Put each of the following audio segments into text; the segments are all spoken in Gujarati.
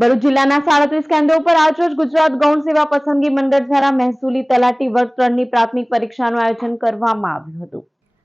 ભરૂચ જિલ્લાના સાડત્રીસ કેન્દ્રો પર આજરોજ ગુજરાત ગૌણ સેવા પસંદગી મંડળ દ્વારા મહેસૂલી તલાટી વર્ગ ત્રણની પ્રાથમિક પરીક્ષાનું આયોજન કરવામાં આવ્યું હતું.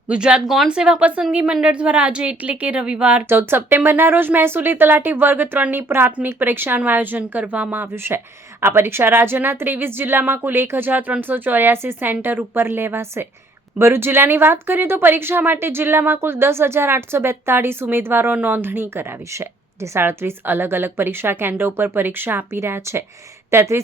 ગુજરાત ગૌણ સેવા પસંદગી મંડળ દ્વારા આજે એટલે કે રવિવાર ચૌદ સપ્ટેમ્બરના રોજ મહેસૂલી તલાટી વર્ગ ત્રણની પ્રાથમિક પરીક્ષાનું આયોજન કરવામાં આવ્યું છે. આ પરીક્ષા રાજ્યના ત્રેવીસ જિલ્લામાં કુલ એક હજાર ત્રણસો ચોર્યાસી સેન્ટર ઉપર લેવાશે. ભરૂચ જિલ્લાની વાત કરીએ તો પરીક્ષા માટે જિલ્લામાં કુલ દસ હજાર આઠસો બેતાળીસ ઉમેદવારો નોંધણી કરાવી છે. જે સાડત્રીસ અલગ અલગ પરીક્ષા કેન્દ્રો ઉપર પરીક્ષા આપી રહ્યા છે. તેત્રીસ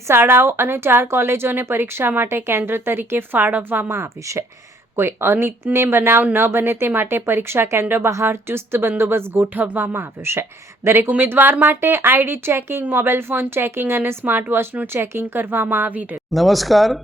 શાળાઓ અને ચાર કોલેજોને પરીક્ષા માટે કેન્દ્ર તરીકે ફાળવવામાં આવી છે. કોઈ અનિતને બનાવ ન બને તે માટે પરીક્ષા કેન્દ્ર બહાર ચુસ્ત બંદોબસ્ત ગોઠવવામાં આવ્યો છે. દરેક ઉમેદવાર માટે ID checking, mobile phone checking અને સ્માર્ટ વોચનું ચેકિંગ કરવામાં આવી રહ્યું નમસ્કાર.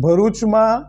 ભરૂચમાં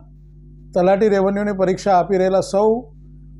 તલાટી રેવન્યુની પરીક્ષા આપી રહેલા સૌ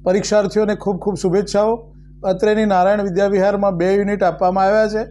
પરીક્ષાર્થીઓને ખૂબ ખૂબ શુભેચ્છાઓ. અત્રેની નારાયણ વિદ્યાવિહારમાં બે યુનિટ આપવામાં આવ્યા છે,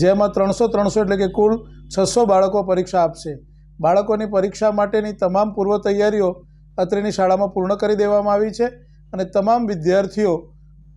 જેમાં ત્રણસો ત્રણસો એટલે કે કુલ છસો બાળકો પરીક્ષા આપશે. બાળકોની પરીક્ષા માટેની તમામ પૂર્વ તૈયારીઓ અત્રેની શાળામાં પૂર્ણ કરી દેવામાં આવી છે અને તમામ વિદ્યાર્થીઓ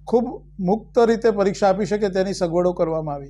ખૂબ મુક્ત રીતે પરીક્ષા આપી શકે તેની સગવડો કરવામાં આવી છે.